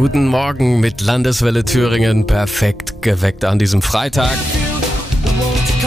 Guten Morgen mit Landeswelle Thüringen. Perfekt geweckt an diesem Freitag.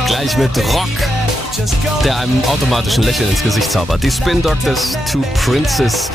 Gleich mit Rock, der einem automatischen Lächeln ins Gesicht zaubert. Die Spin Doctors Two Princes.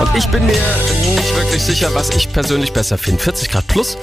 Und ich bin mir nicht wirklich sicher, was ich persönlich besser finde. 40 Grad plus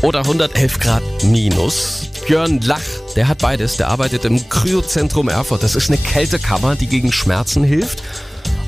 oder 111 Grad minus. Björn Lach, der hat beides. Der arbeitet im Kryozentrum Erfurt. Das ist eine Kältekammer, die gegen Schmerzen hilft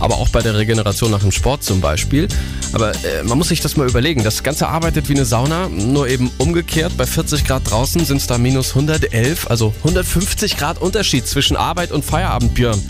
aber auch bei der Regeneration nach dem Sport zum Beispiel. Aber äh, man muss sich das mal überlegen. Das Ganze arbeitet wie eine Sauna, nur eben umgekehrt. Bei 40 Grad draußen sind es da minus 111, also 150 Grad Unterschied zwischen Arbeit und Feierabend, Björn.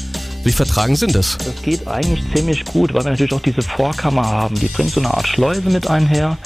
Wie vertragen sind das? Das geht eigentlich ziemlich gut, weil wir natürlich auch diese Vorkammer haben. Die bringt so eine Art Schleuse mit einher,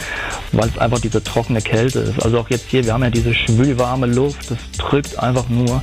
weil es einfach diese trockene Kälte ist. Also auch jetzt hier, wir haben ja diese schwülwarme Luft, das drückt einfach nur.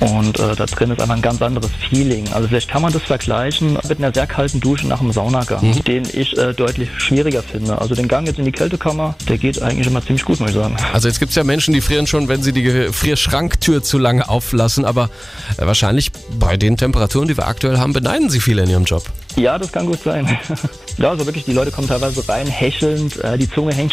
Und äh, da drin ist einfach ein ganz anderes Feeling. Also vielleicht kann man das vergleichen mit einer sehr kalten Dusche nach einem Saunagang, mhm. den ich äh, deutlich schwieriger finde. Also den Gang jetzt in die Kältekammer, der geht eigentlich immer ziemlich gut, muss ich sagen. Also jetzt gibt es ja Menschen, die frieren schon, wenn sie die Gefrierschranktür zu lange auflassen. Aber äh, wahrscheinlich bei den Temperaturen, die wir aktuell haben, beneiden sie viele in ihrem Job. Ja, das kann gut sein. ja, also wirklich, die Leute kommen teilweise rein, hechelnd, äh, die Zunge hängt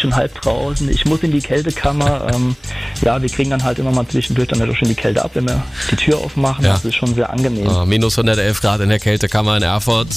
schon halb draußen. Ich muss in die Kältekammer. Ähm, ja, wir kriegen dann halt immer mal zwischendurch dann halt auch schon die Kälte ab, wenn wir die die Tür aufmachen. Ja. Das ist schon sehr angenehm. Oh, minus 111 Grad in der Kältekammer in Erfurt.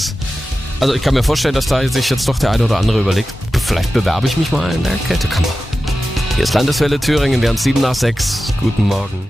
Also ich kann mir vorstellen, dass da sich jetzt doch der eine oder andere überlegt, vielleicht bewerbe ich mich mal in der Kältekammer. Hier ist Landeswelle Thüringen, wir haben 7 nach 6. Guten Morgen.